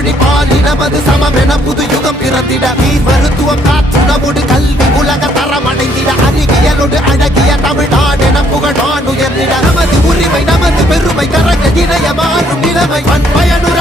நமது சமம் என புது யுகம் பிறந்திட. நீ மருத்துவம் காற்றுணவோடு கல்வி உலக தரம் அடைந்திட அறிவியலோடு அழகிய தமிழ்நாடு என புகழ் நான் உயர்ந்திட. நமது உரிமை நமது பெருமை கரக இணைய மாறும் நிலைமை. பண்பயனு